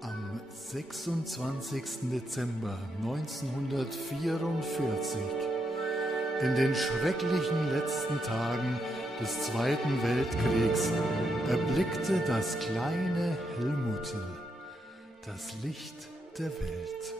Am 26. Dezember 1944, in den schrecklichen letzten Tagen des Zweiten Weltkriegs, erblickte das kleine Helmutel das Licht der Welt.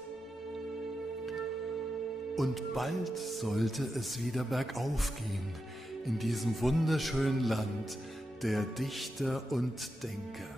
Und bald sollte es wieder bergauf gehen in diesem wunderschönen Land der Dichter und Denker.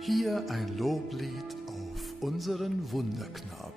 Hier ein Loblied auf unseren Wunderknaben.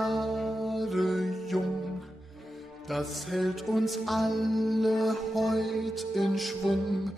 Jahre jung, das hält uns alle heut in Schwung.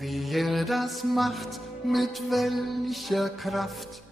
Wie er das macht, mit welcher Kraft,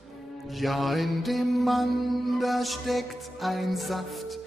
ja in dem Mann, da steckt ein Saft.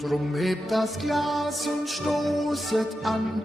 Drum hebt das Glas und stoßet an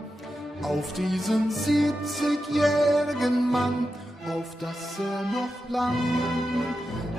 auf diesen siebzigjährigen Mann, auf dass er noch lang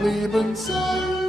leben soll.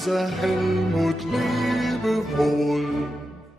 Unser Helmut lebe wohl.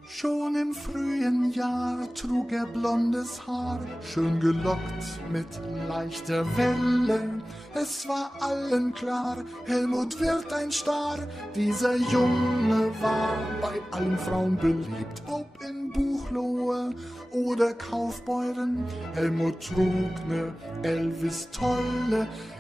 Schon im frühen Jahr trug er blondes Haar, schön gelockt mit leichter Welle. Es war allen klar, Helmut wird ein Star. Dieser Junge war bei allen Frauen beliebt, ob in Buchlohe oder Kaufbeuren. Helmut trug ne Elvis tolle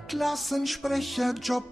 Klassensprecherjob,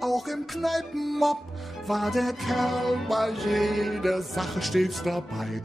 auch im Kneipenmob war der Kerl bei jeder Sache stets dabei.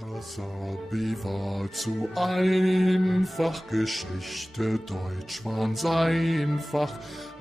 Das Abi war zu einfach, Geschichte, Deutsch waren sein Fach.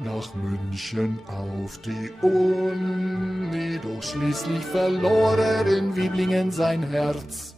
Nach München auf die Uni, doch schließlich verlor er in Wieblingen sein Herz.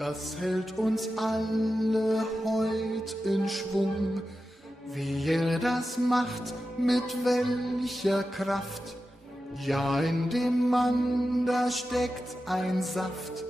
Das hält uns alle heut in Schwung. Wie er das macht, mit welcher Kraft, ja in dem Mann, da steckt ein Saft.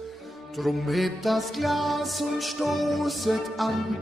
Drum hebt das Glas und stoßet an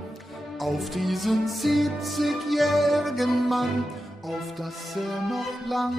auf diesen siebzigjährigen Mann, auf dass er noch lang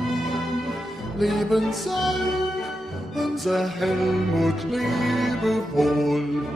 leben soll. Unser Helmut lebe wohl.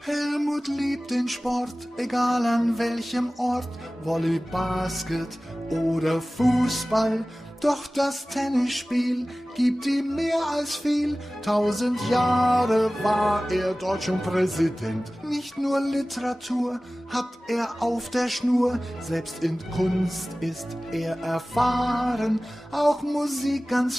Helmut liebt den Sport, egal an welchem Ort, Volley, Basket oder Fußball. Doch das Tennisspiel gibt ihm mehr als viel. Tausend Jahre war er dort schon Präsident. Nicht nur Literatur hat er auf der Schnur, selbst in Kunst ist er erfahren. Auch Musik ganz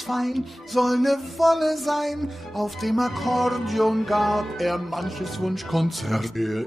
fein soll ne Wolle sein. Auf dem Akkordeon gab er manches Wunschkonzert. Er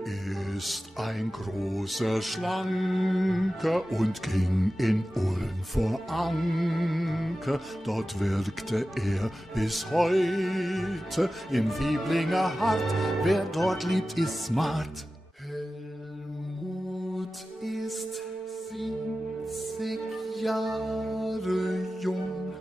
ist ein großer Schlanker und ging in Ulm vor Anker. Dort wirkte er bis heute im Wieblinger Hart. Wer dort liebt, ist smart. Helmut ist siebzig Jahre jung.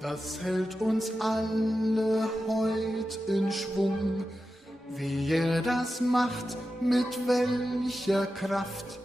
Das hält uns alle heut in Schwung. Wie er das macht, mit welcher Kraft.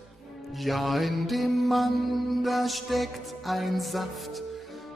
Ja, in dem Mann, da steckt ein Saft.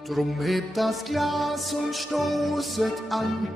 Drum hebt das Glas und stoßet an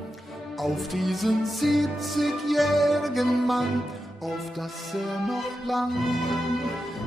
auf diesen siebzigjährigen Mann, auf dass er noch lang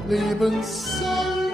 leben soll.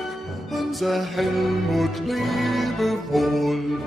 Unser Helmut lebe wohl.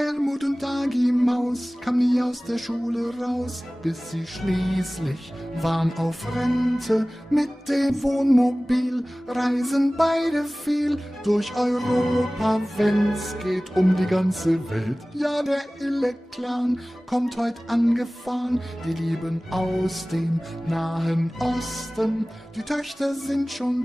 Helmut und Dagi Maus kam nie aus der Schule raus, bis sie schließlich waren auf Rente. Mit dem Wohnmobil reisen beide viel durch Europa, wenn's geht um die ganze Welt. Ja, der Eleklan kommt heut angefahren, die Lieben aus dem Nahen Osten. Die Töchter sind schon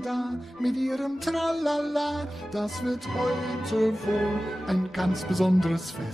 da mit ihrem Tralala, das wird heute wohl ein ganz besonderes Fest.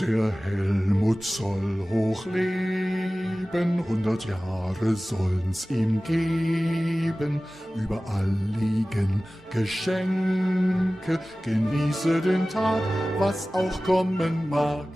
Der Helmut soll hoch leben, hundert Jahre sollen's ihm geben. Überall liegen Geschenke, genieße den Tag, was auch kommen mag.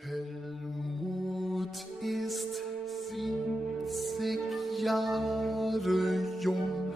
Helmut ist siebzig Jahre jung,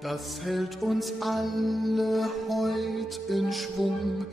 das hält uns alle heut in Schwung.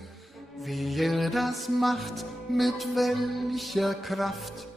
Wie er das macht, mit welcher Kraft.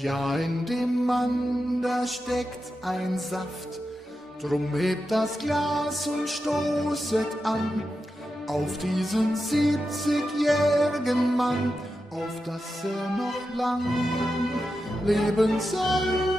Ja, in dem Mann, da steckt ein Saft. Drum hebt das Glas und stoßet an auf diesen 70-jährigen Mann, auf dass er noch lang leben soll.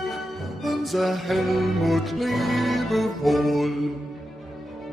Unser Helmut lebe wohl.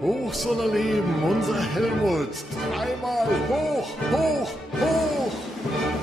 Hoch soll er leben, unser Helmut. Dreimal hoch, hoch, hoch.